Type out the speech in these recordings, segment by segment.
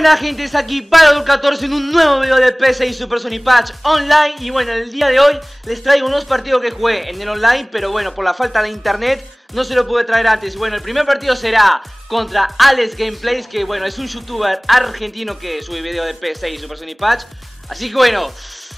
buena gente, es aquí para 14 en un nuevo video de PC y Super Sonic Patch Online. Y bueno, el día de hoy les traigo unos partidos que jugué en el online Pero bueno, por la falta de internet no se lo pude traer antes. Bueno, el primer partido será contra Alex Gameplays Que bueno, es un youtuber argentino que sube video de PC y Super Sonic Patch. Así que bueno,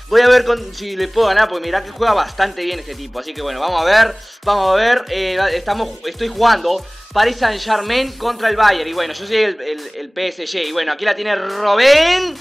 Voy a ver si le puedo ganar, porque mirá que juega bastante bien este tipo. Así que bueno, vamos a ver, vamos a ver. Eh, estamos, estoy jugando Paris Saint Germain contra el Bayern. Y bueno, yo soy el, el, PSG. Y bueno, aquí la tiene Robin.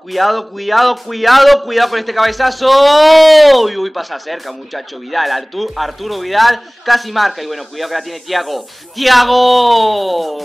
Cuidado, cuidado, cuidado, cuidado con este cabezazo. Uy, uy, pasa cerca, muchacho. Vidal, Arturo, Vidal casi marca. Y bueno, cuidado que la tiene Tiago. ¡Tiago!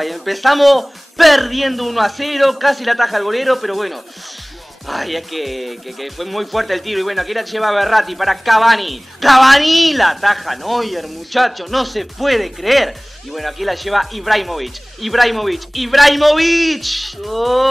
Empezamos perdiendo 1 a 0. Casi la taja el golero, pero bueno. Ay, es que, fue muy fuerte el tiro. Y bueno, aquí la lleva Berratti para Cavani. ¡Cavani! La taja Neuer, muchacho. No se puede creer. Y bueno, aquí la lleva Ibrahimovic. Ibrahimovic. Ibrahimovic.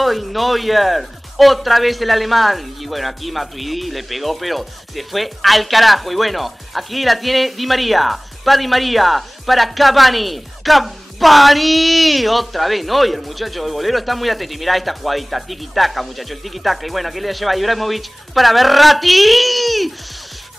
¡Ay, Neuer! Otra vez el alemán. Y bueno, aquí Matuidi le pegó, pero se fue al carajo. Y bueno, aquí la tiene Di María. Va Di María para Cavani. Cavani Pani. Otra vez, ¿no? Y el muchacho, el bolero está muy atento. Y mirá esta jugadita, tiki-taka, muchacho, el tiki-taka. Y bueno, aquí le lleva Ibrahimovic para Berrati.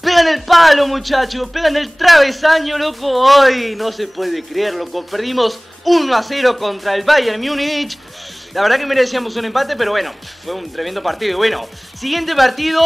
Pegan el palo, muchachos. Pegan el travesaño, loco. Ay, no se puede creer, loco. Perdimos 1 a 0 contra el Bayern Múnich. La verdad que merecíamos un empate, pero bueno, fue un tremendo partido. Y bueno, siguiente partido,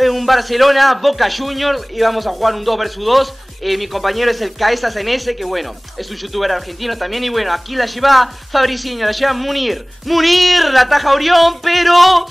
eh, un Barcelona, Boca Juniors. Y vamos a jugar un 2 vs 2. Eh, mi compañero es el Caesa CNS, que bueno, es un youtuber argentino también. Y bueno, aquí la lleva Fabricinho, la lleva Munir. Munir, la taja Orión, pero...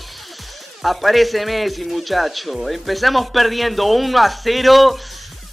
Aparece Messi, muchacho. Empezamos perdiendo 1 a 0.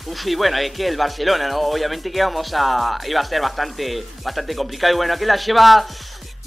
Uf, y bueno, es que el Barcelona, ¿no? Obviamente que vamos a... Iba a ser bastante, bastante complicado. Y bueno, aquí la lleva...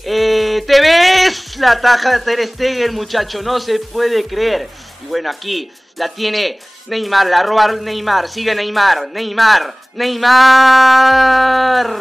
Eh, ¿Te ves? La taja de Ter Stegen, muchacho. No se puede creer. Y bueno, aquí la tiene Neymar, la roba Neymar, sigue Neymar, Neymar, Neymar.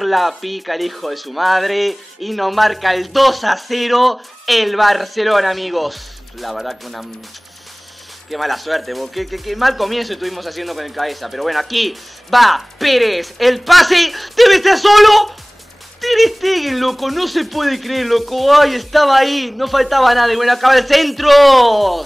La pica el hijo de su madre y nos marca el 2 a 0 el Barcelona, amigos. La verdad que una... Qué mala suerte, qué, qué, mal comienzo estuvimos haciendo con el cabeza. Pero bueno, aquí va Pérez, el pase, debe estar solo. Ter Stegen, loco, no se puede creer, loco. Ay, estaba ahí, no faltaba nada. Y bueno, acaba el centro.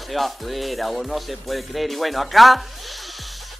Se va afuera, o no se puede creer. Y bueno, acá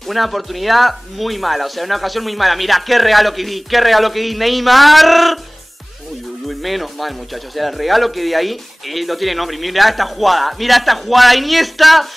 una oportunidad muy mala, o sea, una ocasión muy mala. Mira, qué regalo que di, qué regalo que di. Neymar. Uy, uy, uy, menos mal, muchachos. O sea, el regalo que di ahí eh, no tiene nombre. Mira esta jugada, mira esta jugada. Iniesta.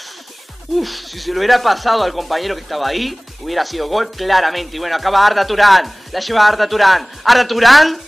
Uf, si se lo hubiera pasado al compañero que estaba ahí, hubiera sido gol claramente. Y bueno, acaba Arda Turán. La lleva Arda Turán. Arda Turán.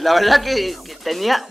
La verdad que, tenía...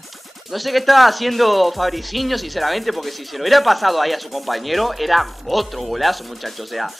No sé qué estaba haciendo Fabricinho, sinceramente, porque si se lo hubiera pasado ahí a su compañero, era otro golazo, muchachos. O sea,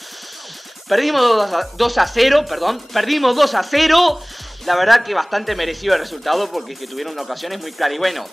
perdimos 2 a, 0, perdón. Perdimos 2 a 0. La verdad que bastante merecido el resultado porque es que tuvieron ocasiones muy claras. Y bueno,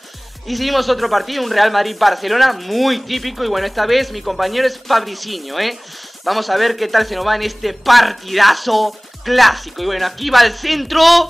Hicimos otro partido, un Real Madrid-Barcelona, muy típico. Y bueno, esta vez mi compañero es Fabricinho, ¿eh? Vamos a ver qué tal se nos va en este partidazo clásico. Y bueno, aquí va el centro.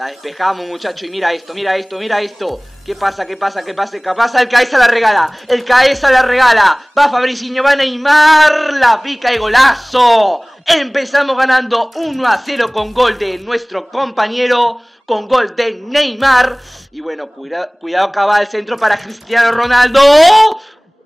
La despejamos, muchacho. Y mira esto, mira esto, mira esto. ¿Qué pasa? ¿Qué pasa? ¿Qué pasa? ¿Qué pasa? El cabeza la regala. El cabeza la regala. Va Fabricinho, va Neymar. La pica y golazo. Empezamos ganando 1 a 0 con gol de nuestro compañero con gol de Neymar. Y bueno, cuidado, cuidado acá va el centro para Cristiano Ronaldo.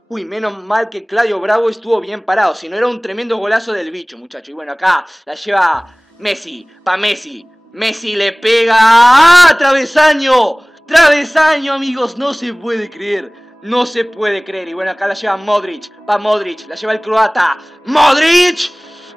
Uy, menos mal que Claudio Bravo estuvo bien parado. Si no era un tremendo golazo del bicho, muchacho. Y bueno, acá la lleva Messi. Pa' Messi. Messi le pega. ¡Ah! ¡Travesaño! ¡Travesaño, amigos! No se puede creer. No se puede creer. Y bueno, acá la lleva Modric. Pa' Modric. La lleva el croata. ¡Modric!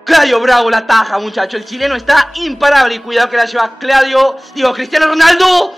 Claudio Bravo la taja, muchacho. El chileno está imparable. Y cuidado que la lleva Claudio. Digo, Cristiano Ronaldo.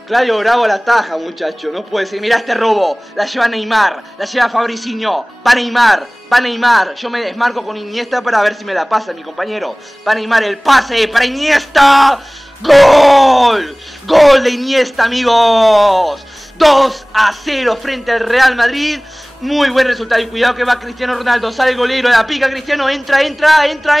Claudio Bravo la taja, muchacho. No puede ser. Mira este robo. La lleva Neymar. La lleva Fabricinho. Va Neymar. Va Neymar. Yo me desmarco con Iniesta para ver si me la pasa mi compañero. Va Neymar el pase para Iniesta. ¡Gol! ¡Gol de Iniesta, amigos! 2 a 0 frente al Real Madrid. Muy buen resultado. Y cuidado que va Cristiano Ronaldo. Sale el golero. La pica Cristiano. Entra, entra, entra,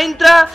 entra.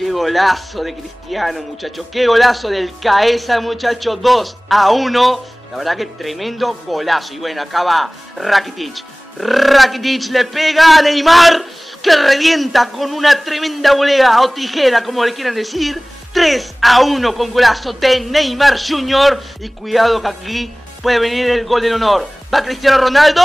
Qué golazo de Cristiano, muchachos. Qué golazo del Caesa, muchachos. 2 a 1. La verdad que tremendo golazo. Y bueno, acá va Rakitic. Rakitic le pega a Neymar. Que revienta con una tremenda volea o tijera, como le quieran decir. 3 a 1 con golazo de Neymar Jr. Y cuidado que aquí puede venir el gol del honor. Va Cristiano Ronaldo.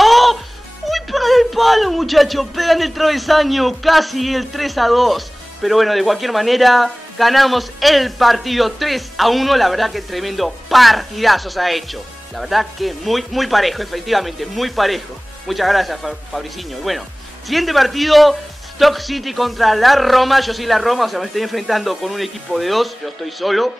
Uy, pega el palo, muchachos. Pega en el travesaño. Casi el 3 a 2. Pero bueno, de cualquier manera, ganamos el partido 3 a 1. La verdad que tremendo partidazo se ha hecho. La verdad que muy, muy parejo, efectivamente, muy parejo. Muchas gracias, Fabricinho. Y bueno, siguiente partido, Stock City contra la Roma. Yo soy la Roma, o sea, me estoy enfrentando con un equipo de dos. Yo estoy solo.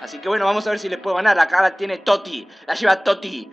Así que bueno, vamos a ver si les puedo ganar. Acá la tiene Totti. La lleva Totti.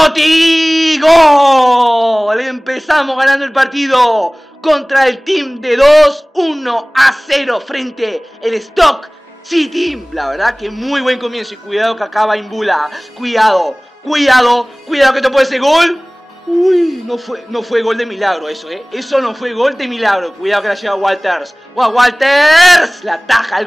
¡Totti! ¡Gol! Empezamos ganando el partido contra el team de 2. 1 a 0 frente el Stock City. La verdad que muy buen comienzo. Y cuidado que acaba Imbula. Cuidado, cuidado, cuidado que te puede ser gol. Uy, no fue, no fue gol de milagro eso, ¿eh? Eso no fue gol de milagro. Cuidado que la lleva Walters. ¡Wow, Walters! La taja al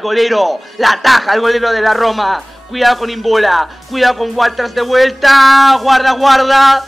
golero. La taja al golero de la Roma. Cuidado con Imbola. Cuidado con Walters de vuelta. Guarda, guarda.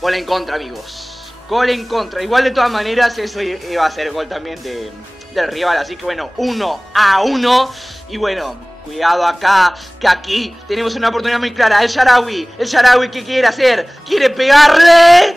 Gol en contra, amigos. Gol en contra. Igual de todas maneras, eso iba a ser gol también de, del rival. Así que bueno, uno a uno. Y bueno, Cuidado acá, que aquí tenemos una oportunidad muy clara. El Sharawi, el Sharawi, ¿qué quiere hacer? ¿Quiere pegarle?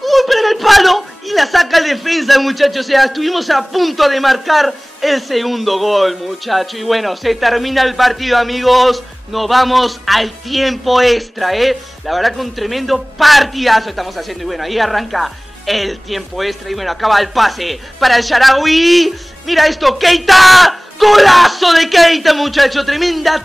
¡Uy, pero el palo! Y la saca el defensa, muchachos. O sea, estuvimos a punto de marcar el segundo gol, muchachos. Y bueno, se termina el partido, amigos. Nos vamos al tiempo extra, ¿eh? La verdad que un tremendo partidazo estamos haciendo. Y bueno, ahí arranca el tiempo extra. Y bueno, acaba el pase para el Sharawi. Mira esto, Keita. Golazo de Keita, muchacho. Tremenda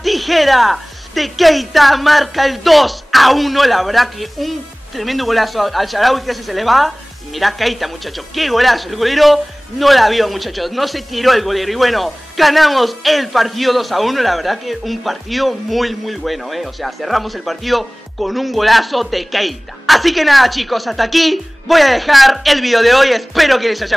tijera de Keita. Marca el 2 a 1. La verdad que un tremendo golazo al Sharawi que se le va. Mirá Keita, muchacho. Qué golazo. El golero no la vio, muchachos. No se tiró el golero. Y bueno, ganamos el partido 2 a 1. La verdad que un partido muy, muy bueno, ¿eh? O sea, cerramos el partido con un golazo de Keita. Así que nada chicos, hasta aquí voy a dejar el video de hoy. Espero que les haya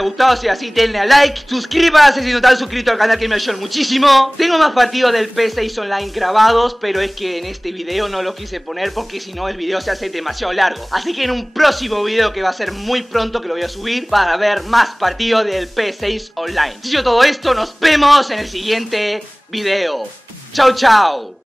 gustado. Si así, denle a like. Suscríbanse si no están suscritos al canal que me ayudan muchísimo. Tengo más partidos del P6 Online grabados, pero es que en este video no los quise poner porque si no el video se hace demasiado largo. Así que en un próximo video que va a ser muy pronto que lo voy a subir para ver más partidos del P6 Online. Dicho todo esto, nos vemos en el siguiente video. Chau, chau.